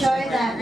show that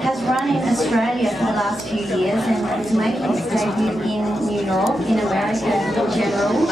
has run in Australia for the last few years and is making its debut in New York, in America in general.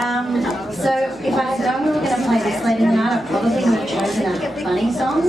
Um, so if I had known we were going to play this later tonight, I probably would have chosen a funny song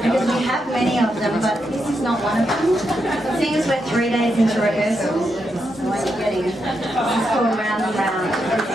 because we have many of them, but this is not one of them. The thing is, we're three days into rehearsal, so I'm getting. This is called Round and Round.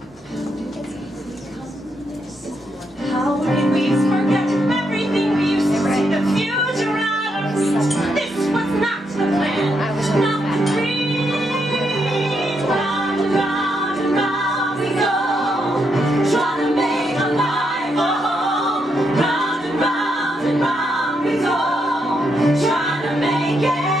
his own, trying to make it.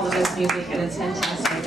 all of this music and it's fantastic.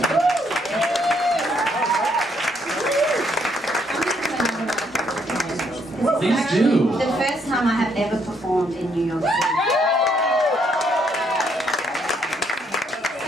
Please do. The first time I have ever performed in New York City.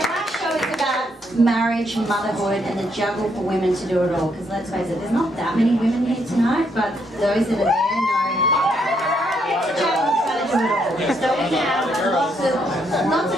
My show is about marriage, motherhood, and the juggle for women to do it all. Because let's face it, there's not that many women here tonight, but those that are there,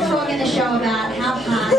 talking the show about how hard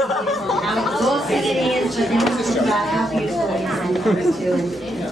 how exhausting it is, but then we talk about how beautiful it is and too.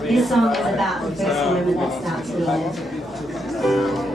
This song is about the first woman that starts to love.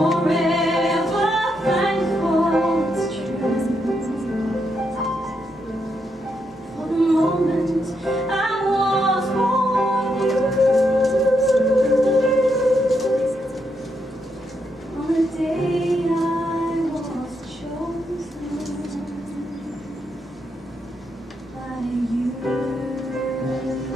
forever.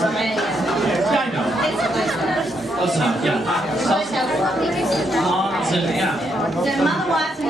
Yeah, I know. Close enough, yeah. Yeah. So mother, wife, and